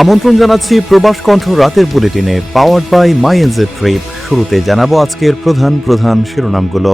আমন্ত্রণ জানাচ্ছি প্রবাস কণ্ঠ রাতের বুলেটিনে powered by my NJ trip শুরুতে জানাব আজকের প্রধান প্রধান শিরোনামগুলো।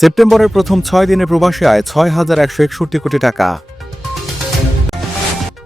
সেপ্টেম্বরের প্রথম ছয় দিনে প্রবাসী আয় ছয় হাজার একশো একষট্টি কোটি টাকা।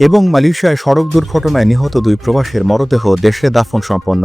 এবং মালয়েশিয়ায় সড়ক দুর্ঘটনায় নিহত দুই প্রবাসীর মরদেহ দেশে দাফন সম্পন্ন।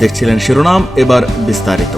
দেখছিলেন শিরোনাম, এবার বিস্তারিত।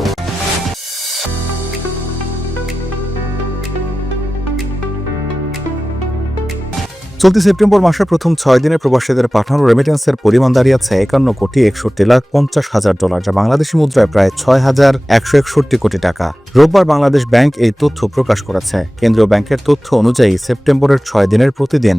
চলতি সেপ্টেম্বর মাসের প্রথম ছয় দিনে প্রবাসীদের পাঠানো রেমিটেন্সের পরিমাণ দাঁড়িয়েছে একান্ন কোটি একষট্টি লাখ পঞ্চাশ হাজার ডলার যা বাংলাদেশি মুদ্রায় প্রায় ছয় হাজার একশো একষট্টি কোটি টাকা। রোববার বাংলাদেশ ব্যাংক এই তথ্য প্রকাশ করেছে। কেন্দ্রীয় ব্যাংকের তথ্য অনুযায়ী, সেপ্টেম্বরের ছয় দিনের প্রতিদিন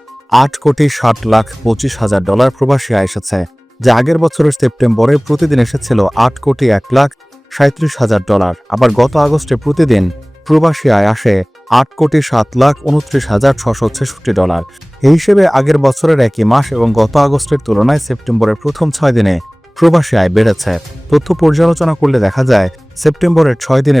আট কোটি ষাট লাখ পঁচিশ হাজার ডলার প্রবাসী আয় এসেছে, যা আগের বছরের সেপ্টেম্বরে প্রতিদিন এসেছিল আট কোটি এক লাখ সাঁত্রিশ হাজার ডলার আবার গত আগস্টে প্রতিদিন প্রবাসী আয় আসে আট কোটি সাত লাখ উনত্রিশ হাজার ছশো ছেষট্টি ডলার এই হিসেবে আগের বছরের একই মাস এবং গত আগস্টের তুলনায় সেপ্টেম্বরের প্রথম ছয় দিনে প্রবাসী আয় বেড়েছে। তথ্য পর্যালোচনা করলে দেখা যায়, সেপ্টেম্বরের ছয় দিনে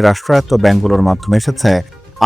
রাষ্ট্রায়ত্ত ব্যাংকগুলোর মাধ্যমে এসেছে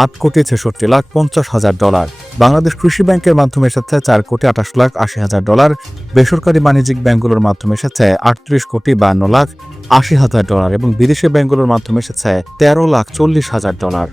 আট কোটি ছেষট্টি লাখ পঞ্চাশ হাজার ডলার। বাংলাদেশ কৃষি ব্যাংকের মাধ্যমে এসেছে চার কোটি আঠাশ লাখ আশি হাজার ডলার। বেসরকারি বাণিজ্যিক ব্যাংকগুলোর মাধ্যমে এসেছে আটত্রিশ কোটি বান্ন লাখ আশি হাজার ডলার এবং বিদেশি ব্যাংকগুলোর মাধ্যমে এসেছে তেরো লাখ চল্লিশ হাজার ডলার।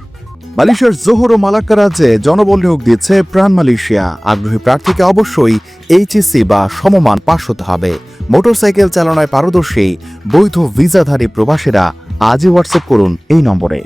মালয়েশিয়ার জোহর ও মালাক্কা রাজ্যে জনবল নিয়োগ দিচ্ছে প্রাণ মালয়েশিয়া। আগ্রহী প্রার্থীকে অবশ্যই এইচএসসি বা সমমান পাশ হতে হবে। মোটরসাইকেল চালনায় পারদর্শী, বৈধ ভিসাধারী প্রবাসীরা আজই হোয়াটসঅ্যাপ করুন এই নম্বরে।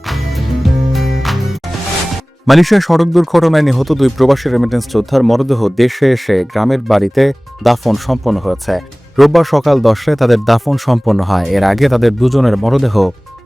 মালয়েশিয়ার সড়ক দুর্ঘটনায় নিহত দুই প্রবাসী রেমিটেন্স যোদ্ধার মরদেহ দেশে এসে গ্রামের বাড়িতে দাফন সম্পন্ন হয়েছে। রোববার সকাল দশটায় তাদের দাফন সম্পন্ন হয়। এর আগে তাদের দুজনের মরদেহ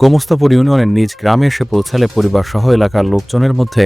গোমস্তাপুর ইউনিয়নের নিজ গ্রামে এসে পৌঁছালে পরিবার সহ এলাকার লোকজনের মধ্যে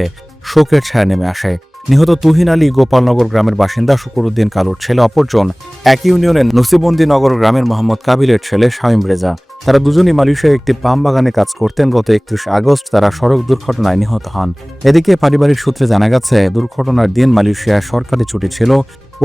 শোকের ছায়া নেমে আসে। নিহত তুহিন আলী গোপালনগর গ্রামের বাসিন্দা শুকুরুদ্দিন কালুর ছেলে অপরজন একই ইউনিয়নের নসিবন্দি নগর গ্রামের মোহাম্মদ কাবিলের ছেলে শামীম রেজা। তারা দুজনই মালয়েশিয়ায় একটি পাম বাগানে কাজ করতেন। গত একত্রিশ আগস্ট তারা সড়ক দুর্ঘটনায় নিহত হন। এদিকে পারিবারিক সূত্রে জানা গেছে, দুর্ঘটনার দিন মালয়েশিয়ায় সরকারি ছুটি ছিল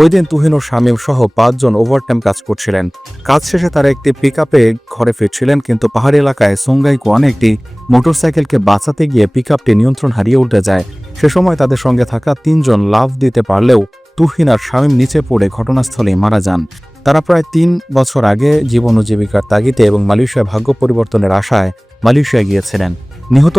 ওই দিন তুহিন ও শামীম সহ পাঁচজন ওভারটাইম কাজ করছিলেন। কাজ শেষে তারা একটি পিকআপে ঘরে ফিরছিলেন, কিন্তু পাহাড়ি এলাকায় সোঙ্গাই কোয়ানে একটি মোটরসাইকেলকে বাঁচাতে গিয়ে পিকআপটি নিয়ন্ত্রণ হারিয়ে উঠে যায়। সে সময় তাদের সঙ্গে থাকা তিনজন লাভ দিতে পারলেও তুহিন আর শামীম নিচে পড়ে ঘটনাস্থলেই মারা যান। তারা প্রায় তিন বছর আগে জীবন ও জীবিকার তাগিদে এবং মালয়েশিয়া ভাগ্য পরিবর্তনের আশায় মালয়েশিয়া গিয়েছিলেন। নিহত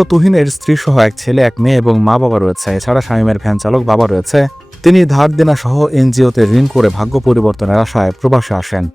তুহিনের স্ত্রী সহ এক ছেলে, এক মেয়ে এবং মা বাবা রয়েছে। এছাড়া শামীমের ভ্যান চালক বাবা রয়েছে। তিনি ধার দেনা সহ এনজিওতে ঋণ করে ভাগ্য পরিবর্তনের আশায় প্রবাসে আসেন।